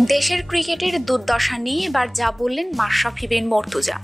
দেশের ক্রিকেটের দুর্দশা নিয়ে এবার যা বললেন মাশরাফি বিন মর্তুজা।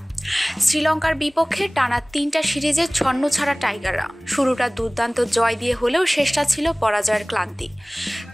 শ্রীলঙ্কার বিপক্ষে টানা তিনটা সিরিজে ছন্ন ছাড়া টাইগাররা। শুরুটা দুর্দান্ত জয় দিয়ে হলেও শেষটা ছিল পরাজয়ের ক্লান্তি।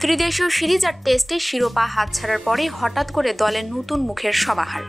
ত্রিদেশীয় সিরিজ আর টেস্টে শিরোপা হাত ছাড়ার পরে হঠাৎ করে দলের নতুন মুখের সমাহার।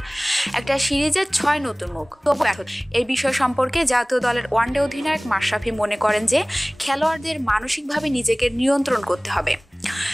একটা সিরিজের ছয় নতুন মুখ। তবু এই বিষয় সম্পর্কে জাতীয় দলের ওয়ানডে অধিনায়ক মাশরাফি মনে করেন যে খেলোয়াড়দের মানসিকভাবে নিজেকে নিয়ন্ত্রণ করতে হবে।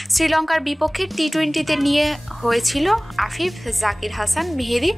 শ্রীলঙ্কার বিপক্ষে টি টোয়েন্টিতে নিয়ে হয়েছিল আফিফ, জাকির হাসান, মেহেদি,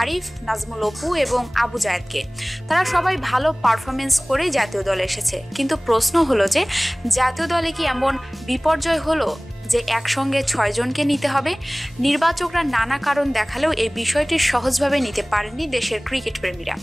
আরিফ, নাজমুল অপু এবং আবু জায়েদকে। তারা সবাই ভালো পারফরমেন্স করে জাতীয় দলে এসেছে। কিন্তু প্রশ্ন হলো যে, জাতীয় দলে কি এমন বিপর্যয় হলো যে একসঙ্গে ছয়জনকে নিতে হবে? নির্বাচকরা নানা কারণ দেখালেও এই বিষয়টি সহজভাবে নিতে পারেননি দেশের ক্রিকেট প্রেমীরা।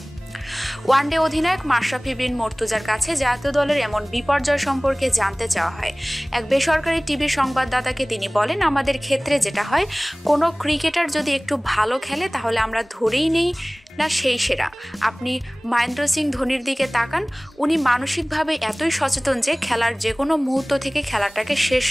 ওয়ানডে অধিনায়ক মাশরাফি বিন মর্তুজার কাছে জাতীয় দলের এমন বিপর্যয় সম্পর্কে জানতে চাওয়া হয়। এক বেসরকারি টিভি সংবাদদাতাকে তিনি বলেন, আমাদের ক্ষেত্রে যেটা হয়, কোনো ক্রিকেটার যদি একটু ভালো খেলে, তাহলে আমরা ধরেই নেই না সেই সেরা। আপনি মহেন্দ্র সিং ধোনির দিকে তাকান, উনি মানসিকভাবে এতই সচেতন যে খেলার যে কোনো মুহূর্ত থেকে খেলাটাকে শেষ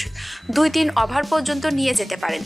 দুই তিন ওভার পর্যন্ত নিয়ে যেতে পারেন।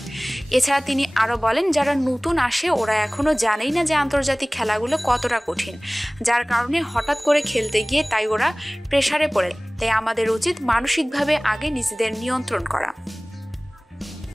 এছাড়া তিনি আরও বলেন, যারা নতুন আসে ওরা এখনও জানেই না যে আন্তর্জাতিক খেলাগুলো কতটা কঠিন। যার কারণে হঠাৎ করে খেলতে গিয়ে তাই ওরা প্রেসারে পড়ে তাই আমাদের উচিত মানসিকভাবে আগে নিজেদের নিয়ন্ত্রণ করা।